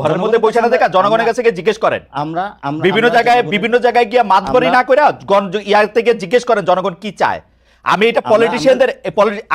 ঘরের মধ্যে বসে না দেখা জনগণের কাছে গিয়ে জিজ্ঞেস করেন। আমরা বিভিন্ন জায়গায় বিভিন্ন জায়গায় গিয়ে মাতবরি না করে ইয়ার থেকে জিজ্ঞেস করেন জনগণ কি চায়? আমি এটা পলিটিশিয়ানদের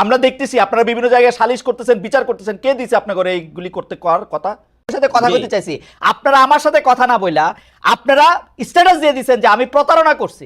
আমরা দেখতেছি আপনারা বিভিন্ন জায়গায় সালিশ করতেছেন বিচার করতেছেন কে দিছে আপনার এইগুলি করতে করার কথা? সাথে কথা বলতে চাইছি। আপনারা আমার সাথে কথা না বইলা আপনারা স্ট্যাটাস দিয়ে দিচ্ছেন যে আমি প্রতারণা করছি।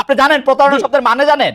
আপনি জানেন প্রতারণা। শব্দের মানে জানেন?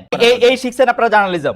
এই শিখছেন আপনারা জার্নালিজম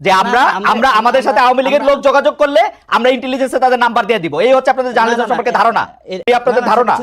যে আমরা আমরা- আমাদের সাথে আওয়ামী লীগের লোক যোগাযোগ করলে আমরা ইন্টেলিজেন্সে তাদের নাম্বার দিয়ে দিব। এই হচ্ছে আপনাদের জার্নালিজম সম্পর্কে ধারণা। এই আপনাদের ধারণা।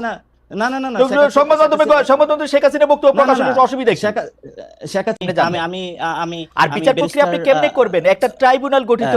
না না না না সংবাদ মাধ্যমে সংবাদ মাধ্যমে শেখ হাসিনা বক্তব্য না, না, প্রকাশ হলে না, অসুবিধা শেখ- শেখ হাসিনা- আমি আমি আমি আর বিচার প্রক্রিয়া আপনি কেমনে করবেন? একটা ট্রাইব্যুনাল গঠিত আহ,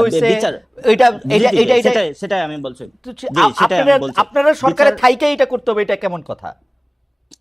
এটা এটা এটা এটা সেটাই আমি বলছি। আপনারা সরকারের থাইকে এটা করতে হবে এটা কেমন কথা?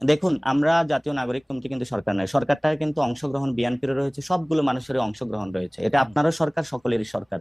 দেখুন আমরা জাতীয় নাগরিক কমিটি কিন্তু সরকার নয়। সরকারটা কিন্তু অংশগ্রহণ বিএনপির রয়েছে সবগুলো মানুষের অংশগ্রহণ রয়েছে। এটা আপনারও সরকার সকলেরই সরকার।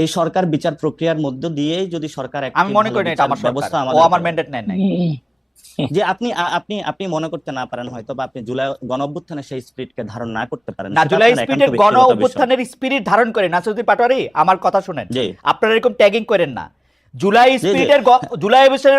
এই সরকার বিচার প্রক্রিয়ার মধ্য দিয়েই যদি সরকার আমি মনে করি এটা আমার ব্যবস্থা ও আমার ম্যান্ডেট নেয় নাই। যে আপনি আপনি আপনি মনে করতে না পারেন হয়তো বা আপনি জুলাই গণ অভ্যুত্থানে সেই স্পিরিটকে ধারণ না করতে পারেন। না জুলাই আপনার স্পিরিটের একান্ত গণ অভ্যুত্থানের স্পিরিট ধারণ করে নাসরুদ্দিন পাটোয়ারি আমার কথা শুনেন। আপনারা এরকম ট্যাগিং করেন না। জুলাই। স্পিরিটের জুলাই অবস্থার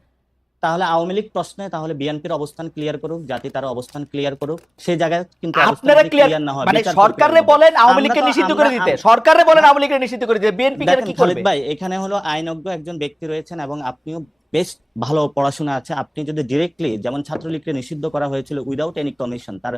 তাহলে আওয়ামী লীগ প্রশ্নে তাহলে বিএনপির অবস্থান ক্লিয়ার করুক জাতি তার অবস্থান ক্লিয়ার করুক। সেই জায়গায় কিন্তু আপনারা ক্লিয়ার না হয়, মানে সরকারে বলেন আওয়ামী লীগকে নিষিদ্ধ করে দিতে। সরকারে বলেন আওয়ামী লীগকে নিষিদ্ধ করে দিতে। বিএনপি দেখেন কি করবে? ভাই এখানে হলো আইনজ্ঞ একজন ব্যক্তি রয়েছেন এবং আপনিও বেশ ভালো পড়াশোনা আছে। আপনি যদি ডিরেক্টলি যেমন ছাত্রলীগকে নিষিদ্ধ করা হয়েছিল উইদাউট এনি কমিশন তার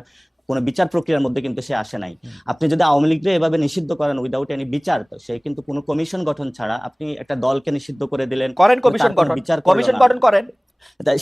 কোনো বিচার প্রক্রিয়ার মধ্যে কিন্তু সে আসে নাই। আপনি যদি আওয়ামী লীগকে এভাবে নিষিদ্ধ করেন উইদাউট এনি বিচার তো সে কিন্তু কোনো কমিশন গঠন ছাড়া আপনি একটা দলকে নিষিদ্ধ করে দিলেন। করেন কমিশন গঠন। বিচার কমিশন গঠন করেন।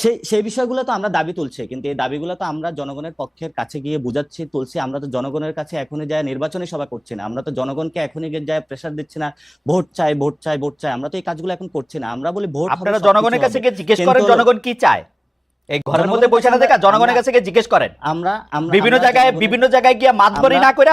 সেই সেই বিষয়গুলো তো আমরা দাবি তুলছি কিন্তু এই দাবিগুলো তো আমরা জনগণের পক্ষের কাছে গিয়ে বুঝাচ্ছি তুলছি। আমরা তো জনগণের কাছে এখনই যায় নির্বাচনী সভা করছি না। আমরা তো জনগণকে এখনই গিয়ে যায় প্রেসার দিচ্ছি না ভোট চাই ভোট চাই ভোট চাই। আমরা তো এই কাজগুলো এখন করছি না। আমরা বলি ভোট আপনারা জনগণের কাছে গিয়ে জিজ্ঞেস করেন জনগণ কি চায়। এই ঘরের মধ্যে বসে না দেখা জনগণের কাছে গিয়ে জিজ্ঞেস করেন। আমরা বিভিন্ন জায়গায় বিভিন্ন জায়গায় গিয়ে মাতবরি না করে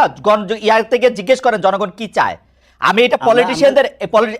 ইয়ার থেকে জিজ্ঞেস করেন জনগণ কি চায়। আমি এটা পলিটিশিয়ানদের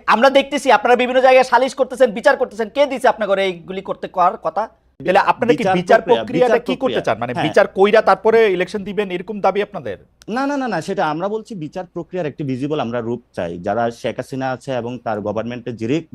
আমরা দেখতেছি আপনারা বিভিন্ন জায়গায় সালিশ করতেছেন বিচার করতেছেন কে দিছে আপনার করে এইগুলি করতে করার কথা? তাহলে আপনারা কি বিচার বিচার প্রক্রিয়াটা কি করতে চান? মানে হ্যাঁ। বিচার কইরা তারপরে ইলেকশন দিবেন এরকম দাবি আপনাদের? না না না না সেটা আমরা বলছি বিচার প্রক্রিয়ার একটি ভিজিবল আমরা রূপ চাই। যারা শেখ হাসিনা আছে এবং তার গভর্নমেন্টের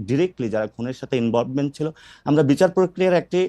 ডিরেক্টলি যারা খুনের সাথে ইনভলভমেন্ট ছিল আমরা বিচার প্রক্রিয়ার একটি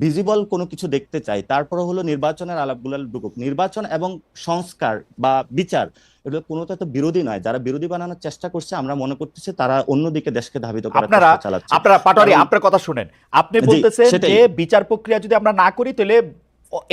ভিজিবল কোনো কিছু দেখতে চাই তারপরে হলো নির্বাচনের আলাপগুলো ঢুকুক নির্বাচন এবং সংস্কার বা বিচার এগুলো কোনোটা তো বিরোধী নয়। যারা বিরোধী বানানোর চেষ্টা করছে আমরা মনে করতেছি তারা অন্যদিকে দেশকে ধাবিত করার আপনারা আপনারা পাটোয়ারি আপনার কথা শুনেন। আপনি বলতেছেন যে বিচার প্রক্রিয়া যদি আমরা না করি তাহলে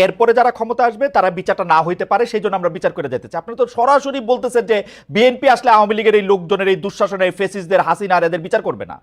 এরপরে যারা ক্ষমতা আসবে তারা বিচারটা না হইতে পারে সেই জন্য আমরা বিচার করে যেতে চাই। আপনি তো সরাসরি বলতেছেন যে বিএনপি আসলে আওয়ামী লীগের এই লোকজনের এই দুঃশাসনের এই ফেসিসদের হাসিনা আর এদের বিচার করবে না।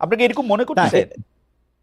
আপনি কি এরকম মনে করতেছেন?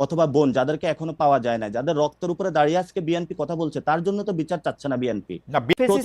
অথবা বোন যাদেরকে এখনও পাওয়া যায় না যাদের রক্তের উপরে দাঁড়িয়ে আজকে বিএনপি কথা বলছে তার জন্য তো বিচার চাচ্ছে না বিএনপি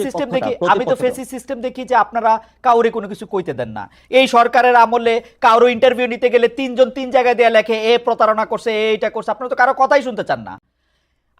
সিস্টেম দেখি আমি তো ফেসি সিস্টেম দেখি যে আপনারা কাউরে কোনো কিছু কইতে দেন না। এই সরকারের আমলে কারও ইন্টারভিউ নিতে গেলে তিনজন তিন জায়গায় দেয়া লেখে এ প্রতারণা করছে এ এটা করছে। আপনারা তো কারও কথাই শুনতে চান না।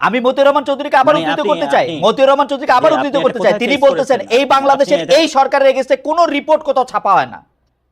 আমি মতিউর রহমান চৌধুরীকে আবার মানে উদ্ধৃত করতে চাই। মতিউর রহমান চৌধুরীকে আবার যে উদ্ধৃত করতে চাই। তিনি বলতেছেন এই বাংলাদেশের এই সরকারের এগেস্টে কোনো রিপোর্ট কোথাও ছাপা হয় না।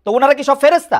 তো ওনারা কি সব ফেরেস্তা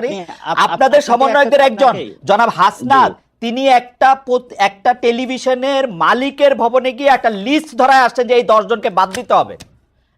আপনি- আপ- আপ- আপনাদের সমন্বয়কদের একজন জনাব হাসনাত। তিনি একটা একটা টেলিভিশনের মালিকের ভবনে গিয়ে একটা লিস্ট ধরায় আসছেন যে এই দশ জনকে বাদ দিতে হবে।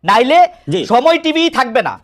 নাইলে সময় টিভি থাকবে না।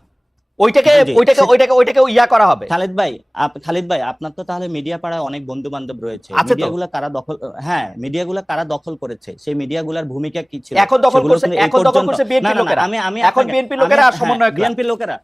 ওইটাকে ওইটাকে ওইটাকে ওইটাকে ইয়া করা হবে। খালিদ ভাই খালিদ ভাই আপনার তো তাহলে মিডিয়া পাড়ায় অনেক বন্ধু বান্ধব রয়েছে। মিডিয়াগুলো কারা দখল হ্যাঁ মিডিয়াগুলো কারা দখল করেছে? সেই মিডিয়াগুলোর ভূমিকা কি ছিল? এখন দখল করছে এখন দখল করছে বিএনপি লোকেরা। আমি আমি এখন বিএনপি লোকেরা হ্যাঁ, বিএনপি লোকেরা বিএনপি সমন্বয়করা।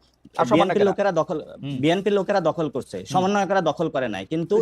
লোকেরা দখল বিএনপির বিএনপি লোকেরা দখল করছে সমন্বয়করা দখল করে নাই। কিন্তু।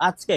আজকে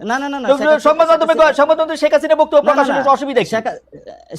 না না না না সংবাদ মাধ্যমে সংবাদ মাধ্যমে শেখ হাসিনা বক্তব্য না, না, প্রকাশের অসুবিধা শেখ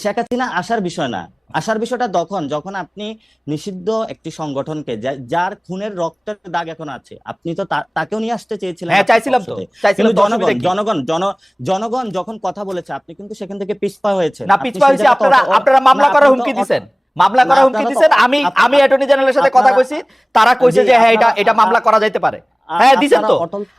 শেখ হাসিনা আসার বিষয় না। আসার বিষয়টা তখন যখন আপনি নিষিদ্ধ একটি সংগঠনকে যার খুনের রক্তের দাগ এখন আছে আপনি তো তাকেও নিয়ে আসতে চেয়েছিলেন হ্যাঁ চাইছিলাম তো। চাইছিলাম জনগণ জনগণ জন জনগণ যখন কথা বলেছে আপনি কিন্তু সেখান থেকে পিছপা হয়েছে না পিছপা হয়েছে আপনারা আপনারা মামলা করার হুমকি দিছেন। মামলা করা হুমকি দিছেন আমি আমি অ্যাটর্নি জেনারেলের সাথে কথা কইছি তারা কইছে যে হ্যাঁ এটা এটা মামলা করা যাইতে পারে। হ্যাঁ দিছেন তো।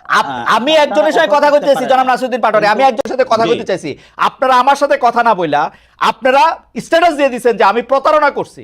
হ্যাঁ, আমি একজনের সাথে কথা কইতে চাইছি জনাব নাসিরুদ্দিন পাটোয়ারি। আমি একজনের সাথে কথা। কইতে চাইছি। আপনারা আমার সাথে কথা না বইলা আপনারা স্ট্যাটাস দিয়ে দিছেন যে আমি প্রতারণা করছি।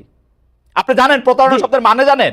আপনি জানেন প্রতারণা। শব্দের মানে জানেন?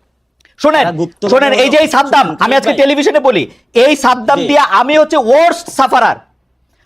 শোনেন শোনেন এই যে এই সাদ্দাম আমি আজকে টেলিভিশনে বলি এই সাদ্দাম। দিয়ে আমি হচ্ছে ওয়ার্স্ট সাফারার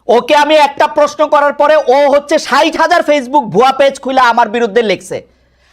ওকে আমি একটা প্রশ্ন করার পরে ও হচ্ছে ষাট হাজার ফেসবুক ভুয়া পেজ খুলে আমার বিরুদ্ধে লিখছে।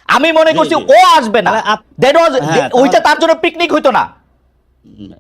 আমি মনে করছি ও আসবে না। was- হ্যাঁ, ওইটা তার জন্য পিকনিক হইতো না।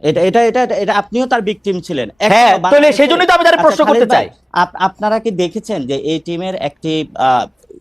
এটা এটা এটা এটা- আপনিও তার ভিকটিম ছিলেন। হ্যাঁ, তাহলে বাংলাদেশে- সেই জন্যই তো আমি তার আচ্ছা, প্রশ্ন করতে চাই। আপনারা কি দেখেছেন যে এই টিমের একটি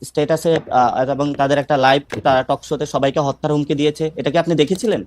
স্ট্যাটাসে এবং তাদের একটা লাইভ টক শোতে সবাইকে হত্যার হুমকি দিয়েছে। এটা কি আপনি দেখেছিলেন?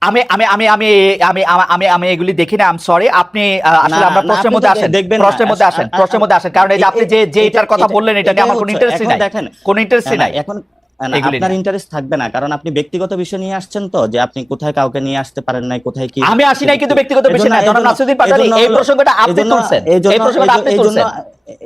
আমি আমি আমি আমি আমি আমি- আমি এগুলি দেখি না আম সরি আপনি আসলে আমরা প্রশ্নের মধ্যে আসেন দেখবেন। প্রশ্নের মধ্যে আসেন প্রশ্নের মধ্যে আসেন। কারণ এই যে আপনি যে যে এটার কথা বললেন এটা নিয়ে আমার কোনো ইন্টারেস্টই নাই। দেখেন, কোনো ইন্টারেস্টই নাই। এখন আপনার ইন্টারেস্ট থাকবে না কারণ আপনি ব্যক্তিগত বিষয় নিয়ে আসছেন তো যে আপনি কোথায় কাউকে নিয়ে আসতে পারেন নাই কোথায় কি আমি আসি নাই কিন্তু ব্যক্তিগত বিষয় না জনাব এজন্য- নাসিরুদ্দিন পাটোয়ারি এই প্রসঙ্গটা আপনি তুলছেন। এই প্রসঙ্গটা আপনি তুলছেন।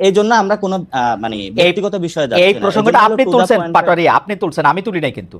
এই জন্য আমরা কোনো মানে ব্যক্তিগত বিষয়ে যাচ্ছি এই প্রসঙ্গটা আপনি তুলছেন পাটোয়ারি আপনি তুলছেন আমি তুলি নাই কিন্তু।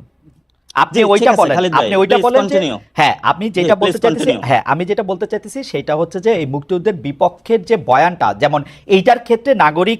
আপনি ওইটা বলেন আপনি ওইটা বলেন হ্যাঁ আপনি যেটা বলতে চাইতেছি হ্যাঁ আমি যেটা বলতে চাইতেছি সেটা হচ্ছে যে এই মুক্তিযুদ্ধের বিপক্ষের যে বয়ানটা যেমন এইটার ক্ষেত্রে নাগরিক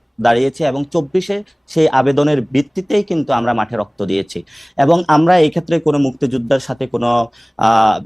দাঁড়িয়েছি এবং চব্বিশে সেই আবেদনের ভিত্তিতেই কিন্তু আমরা মাঠে রক্ত দিয়েছি। এবং আমরা এই ক্ষেত্রে কোনো মুক্তিযোদ্ধার সাথে কোনো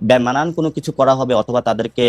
বেমানান কোনো কিছু করা হবে অথবা তাদেরকে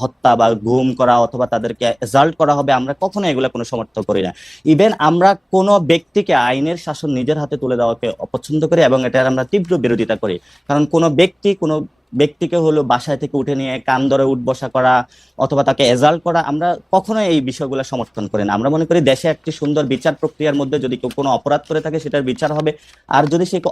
হত্যা বা গুম করা অথবা তাদেরকে অ্যাসাল্ট করা হবে আমরা কখনো এগুলো কোনো সমর্থন করি না। ইভেন আমরা কোনো ব্যক্তিকে আইনের শাসন নিজের হাতে তুলে দেওয়াকে অপছন্দ করি এবং এটার আমরা তীব্র বিরোধিতা করি। কারণ কোনো ব্যক্তি কোনো ব্যক্তিকে হলো বাসায় থেকে উঠে নিয়ে কান ধরে উঠবসা করা অথবা তাকে এজাল করা, আমরা কখনো এই বিষয়গুলো সমর্থন করি না। আমরা মনে করি দেশে একটি সুন্দর বিচার প্রক্রিয়ার মধ্যে যদি কেউ কোনো অপরাধ করে থাকে সেটার বিচার হবে। আর যদি সে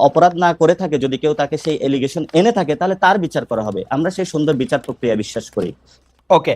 অপরাধ না করে থাকে, যদি কেউ তাকে সেই এলিগেশন এনে থাকে, তাহলে তার বিচার করা হবে। আমরা সেই সুন্দর বিচার প্রক্রিয়া বিশ্বাস করি। ওকে